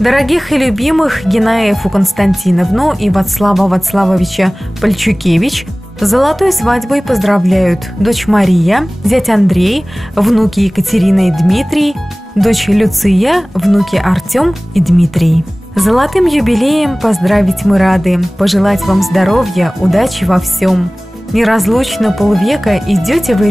Дорогих и любимых Генаеву Константиновну и Вацлава Вацлавовича Пальчукевич Золотой свадьбой поздравляют дочь Мария, зять Андрей, внуки Екатерина и Дмитрий, дочь Люция, внуки Артем и Дмитрий. Золотым юбилеем поздравить мы рады, пожелать вам здоровья, удачи во всем. Неразлучно полвека идете вы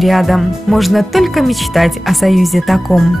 рядом, можно только мечтать о союзе таком.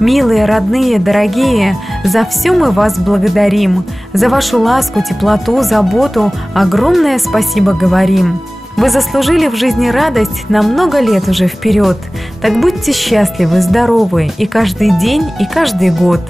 Милые, родные, дорогие, за все мы вас благодарим, за вашу ласку, теплоту, заботу огромное спасибо говорим. Вы заслужили в жизни радость на много лет уже вперед. Так будьте счастливы, здоровы и каждый день, и каждый год.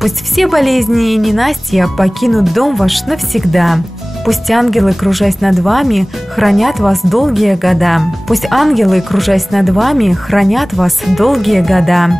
Пусть все болезни и ненастья покинут дом ваш навсегда. Пусть ангелы, кружась над вами, хранят вас долгие года. Пусть ангелы, кружась над вами, хранят вас долгие года.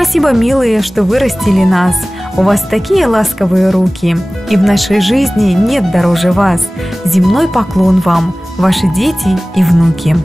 Спасибо, милые, что вырастили нас. У вас такие ласковые руки, и в нашей жизни нет дороже вас. Земной поклон вам – ваши дети и внуки.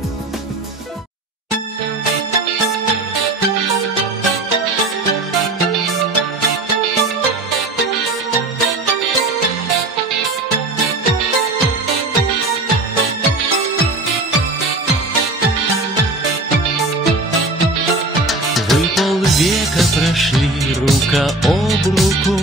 Полвека прошли рука об руку,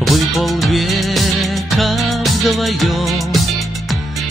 Вы полвека вдвоем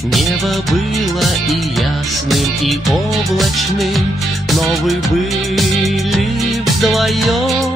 Небо было и ясным, и облачным, Но вы были вдвоем.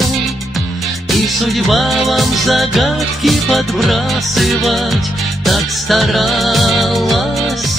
И судьба вам загадки подбрасывать Так старалась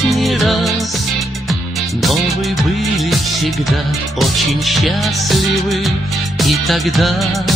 не раз. Но вы были всегда очень счастливы И тогда,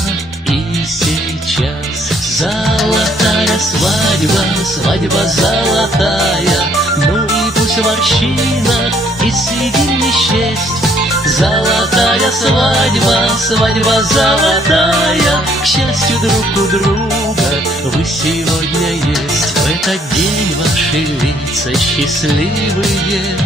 и сейчас Золотая свадьба, свадьба золотая. Ну и пусть морщина и седин не счесть Золотая свадьба, свадьба золотая. К счастью друг у друга вы сегодня есть. В этот день ваши лица счастливые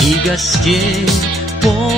И гостей дом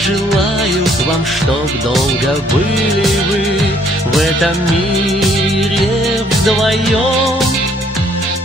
все желают вам, чтоб долго были вы В этом мире вдвоем.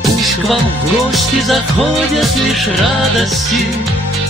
Пусть к вам в гости заходят лишь радости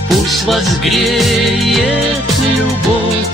Пусть вас греет любовь.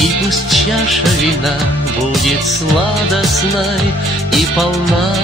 И пусть чаша вина будет сладостной И полна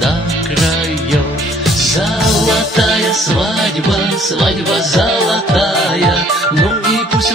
до краев. Золотая свадьба, свадьба золотая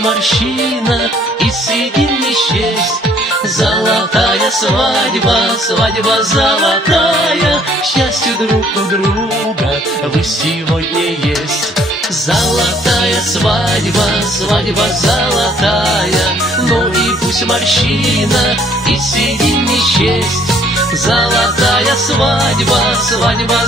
морщина и седин не счесть. Золотая свадьба, свадьба золотая. К счастью друг у друга вы сегодня есть. Золотая свадьба, свадьба золотая. Ну и пусть морщина и седин не счесть. Золотая свадьба, свадьба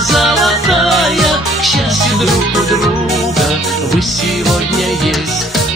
золотая. К счастью друг у друга вы сегодня есть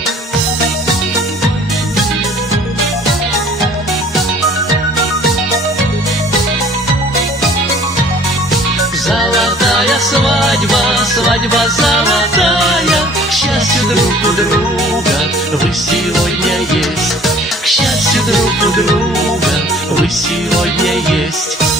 свадьба золотая К счастью друг у друга вы сегодня есть. К счастью друг у друга вы сегодня есть